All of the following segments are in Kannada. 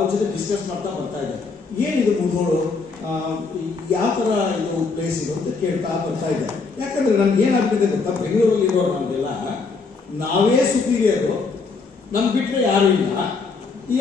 ಅವ್ರ ಜೊತೆ ಡಿಸ್ಕಸ್ ಮಾಡ್ತಾ ಬರ್ತಾ ಇದೆ ಏನಿದು ಮುಧೋಳು ಯಾವ ಥರ ಇದು ಪ್ಲೇಸ್ ಇದು ಅಂತ ಕೇಳ್ತಾ ಬರ್ತಾ ಇದೆ ಯಾಕಂದ್ರೆ ನಮ್ಗೆ ಏನಾಗ್ತಿದೆ ಗೊತ್ತಾ? ಬೆಂಗಳೂರಲ್ಲಿ ಇರೋರು ನಮಗೆಲ್ಲ ನಾವೇ ಸುಪೀರಿಯರು. ನಮ್ ಬಿಟ್ಟರೆ ಯಾರು ಇಲ್ಲ.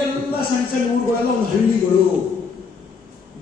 ಎಲ್ಲ ಸಣ್ಣ ಸಣ್ಣ ಊರುಗಳೆಲ್ಲ ಒಂದು ಹಳ್ಳಿಗಳು.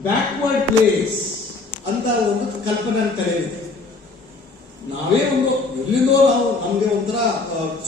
ಬ್ಯಾಕ್ವರ್ಡ್ ಪ್ಲೇಸ್ ಅಂತ ಒಂದು ಕಲ್ಪನೆ ಕರೆಯುತ್ತೆ ನಾವೇ ಒಂದು ಎಲ್ಲಿಂದೋ ನಾವು ನಮಗೆ ಒಂಥರ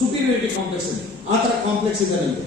ಸುಪೀರಿಯರಿಟಿ ಕಾಂಪ್ಲೆಕ್ಸ್ ಇದೆ ಆ ಥರ ಕಾಂಪ್ಲೆಕ್ಸ್ ಇದೆ ನಮಗೆ.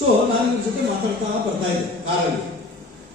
ಸೊ ನಾನು ಇವ್ರ ಜೊತೆ ಮಾತಾಡ್ತಾ ಬರ್ತಾ ಇದ್ದೆ ಕಾರಲ್ಲಿ.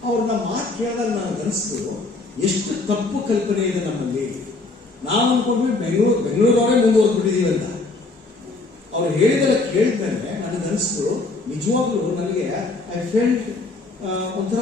ಅವ್ರನ್ನ ಮಾತು ಕೇಳಿದಾಗ ನನಗೆ ಅನಿಸ್ತು ಎಷ್ಟು ತಪ್ಪು ಕಲ್ಪನೆ ಇದೆ ನಮ್ಮಲ್ಲಿ. ನಾವು ಅನ್ಕೊಂಡ್ವಿ ಬೆಂಗಳೂರು, ಬೆಂಗಳೂರವರೇ ಮುಂದುವರೆದ್ಬಿಟ್ಟಿದೀವಿ ಅಂತ. ಅವ್ರು ಹೇಳಿದೆಲ್ಲ ಕೇಳಿದ್ಮೇಲೆ ನನಗೆ ಅನಿಸ್ತು ನಿಜವಾಗ್ಲೂ ನನಗೆ ಐ ಫೆಲ್ಟ್ ಒಂಥರ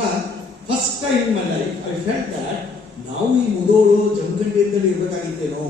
first time my life I felt that ನಾವು ಈ ಮುದೋಳು ಜಮಖಂಡಿಯಿಂದಲೇ ಇರಬೇಕಾಗಿತ್ತೇನೋ,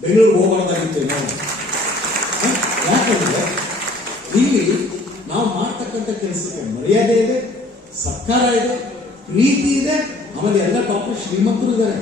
ಬೆಂಗಳೂರಿಗೆ ಹೋಗಬಾರ್ದಾಗಿತ್ತೇನೋ? ಯಾಕಂದ್ರೆ ಇಲ್ಲಿ ಮಾಡ್ತಕ್ಕಂಥ ಕೆಲಸಕ್ಕೆ ಮರ್ಯಾದೆ ಇದೆ, ಸರ್ಕಾರ ಇದೆ, ಪ್ರೀತಿ ಇದೆ, ಆಮೇಲೆ ಎಲ್ಲ ಡಾಕ್ಟರ್ ಶ್ರೀಮಂತರು ಇದ್ದಾರೆ.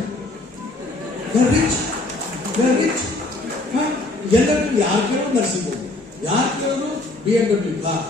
ಎಲ್ಲರೂ ಯಾರು ಕೇಳೋ ನರ್ಸಿಂಗ್ ಹೋಗಿ ಯಾರು ಕೇಳೋದು ಬಿ ಎಂ ಡಬ್ಲ್ಯೂ ಕಾರ್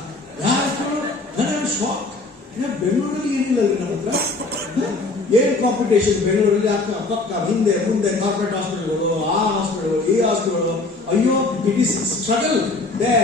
ಯಾರು ಕೇಳೋರು ಶಾಕ್ ಬೆಂಗಳೂರಲ್ಲಿ ಏನಿಲ್ಲ ನಮ್ಮ ಹತ್ರ? ಏನು ಕಾಂಪಿಟೇಷನ್ ಬೆಂಗಳೂರಲ್ಲಿ ಪಕ್ಕ ಹಿಂದೆ, ಮುಂದೆ ಕಾರ್ಪೊರೇಟ್ ಹಾಸ್ಪಿಟಲ್ಗಳು ಆ ಹಾಸ್ಪಿಟಲ್ಗಳು ಈ ಹಾಸ್ಪಿಟಲ್ಗಳು ಅಯ್ಯೋ ಇಟ್ ಇಸ್ ಸ್ಟ್ರಗಲ್ ದೇ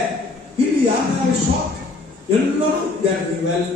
ಇಲ್ಲಿ ಯಾರು ಶಾಕ್ ಎಲ್ಲರೂ ವೆಲ್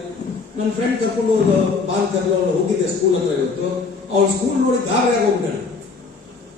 ನನ್ನ ಫ್ರೆಂಡ್ ಕರ್ಕೊಂಡು ಹೋದ ಬಾಲ್ ಕರ್ಲೋ ಹೋಗಿದ್ದೆ ಸ್ಕೂಲ್ ಹತ್ರ ಇವತ್ತು. ಅವಳು ಸ್ಕೂಲ್ ನೋಡಿ ಗಾಬರಿ ಹೋಗ್ಬಿಟ್ಟು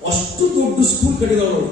ಅಷ್ಟು ದೊಡ್ಡ ಸ್ಕೂಲ್ ಕಟ್ಟಿದವಳು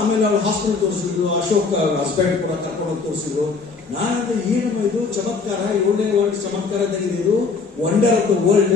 ಆಮೇಲೆ ಅವಳು ಹಾಸ್ಪಿಟಲ್ ತೋರಿಸಿದ್ರು, ಅಶೋಕ್ ಹಸ್ಬೆಂಡ್ ಕೂಡ ಕರ್ಕೊಂಡೋಗಿ ತೋರಿಸಿದ್ರು. ನಾನಂದ್ರೆ ಏನಮ್ಮ ಇದು? ಚಮತ್ಕಾರ ಏಳನೇ ವರ್ಲ್ಡ್ ಚಮತ್ಕಾರ ತೆಗೆದಿದ್ರು wonder of the world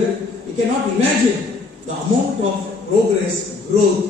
you cannot imagine the amount of progress growth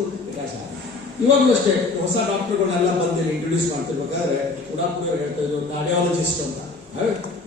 ಇವಾಗಲೂ ಅಷ್ಟೇ. ಹೊಸ ಡಾಕ್ಟರ್ಗಳನ್ನೆಲ್ಲ ಬಂದು ಇಂಟ್ರೊಡ್ಯೂಸ್ ಮಾಡ್ತಿರ್ಬೇಕಾದ್ರೆ ಪುರಾಪುರ ಹೇಳ್ತಾ ಇದ್ರು ಕಾರ್ಡಿಯಾಲಜಿಸ್ಟ್ ಅಂತ.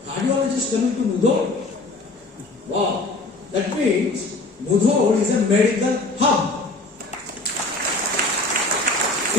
ಕಾರ್ಡಿಯಾಲಜಿಸ್ಟ್ ಅನ್ನೋದು ಮುಧೋಳ್ ವಾ that means Mudhol is a medical hub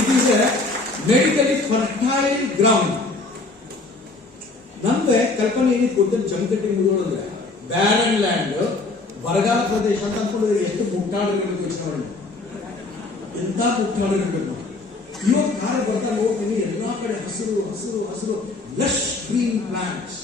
it is a medically fertile ground ನಮ್ಗೆ ಕಲ್ಪನೆ ಏನಿತ್ತು ಗೊತ್ತಿಲ್ಲ ಜಮಕಟ್ಟಿ ಮುಧೋಳ್ ಅಂದ್ರೆ ಬ್ಯಾರನ್ ಲ್ಯಾಂಡ್ ಬರಗಾಲ ಪ್ರದೇಶ ಅಂತ ಅನ್ಕೊಂಡಿದ್ರೆ ಎಷ್ಟು ಮುಟ್ಟಾಡಿರ್ಬೇಕು ಯೋಚನೆ ಮಾಡಿ ಎಂತ ಮುಟ್ಟಾಡಿರ್ಬೇಕು ಇವಾಗ ಕಾರ್ ಬರ್ತಾ ನೋಡ್ತೀನಿ ಎಲ್ಲಾ ಕಡೆ ಹಸಿರು ಹಸಿರು ಹಸಿರು. Lush green plants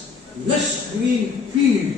lush green field